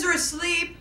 kids are asleep.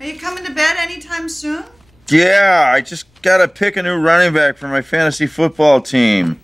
Are you coming to bed anytime soon? Yeah, I just gotta pick a new running back for my fantasy football team.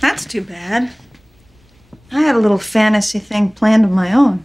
That's too bad. I had a little fantasy thing planned of my own.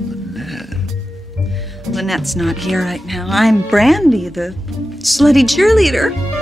Lynette. Lynette's not here right now. I'm Brandy, the slutty cheerleader.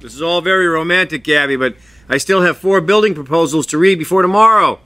This is all very romantic, Gabby, but I still have four building proposals to read before tomorrow.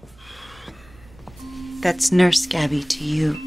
That's Nurse Gabby to you.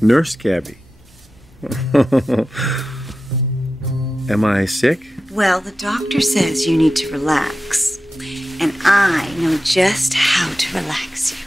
Nurse Gabby. Am I sick? Well, the doctor says you need to relax. And I know just how to relax you.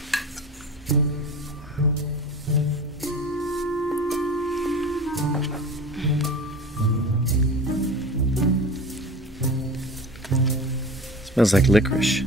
Smells like licorice.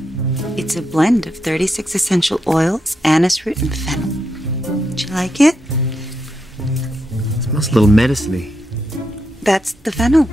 It's a blend of 36 essential oils, anise root, and fennel. Do you like it? it smells a little medicine-y. That's the fennel.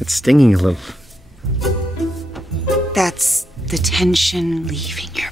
It's stinging a little. That's the tension leaving your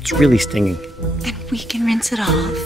It's really stinging. And we can rinse it off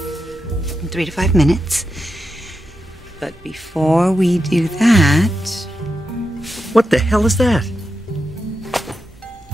in three to five minutes. But before we do that, What the hell is that?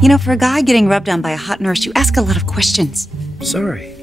you know, for a guy getting rubbed on by a hot nurse, you ask a lot of questions. Sorry.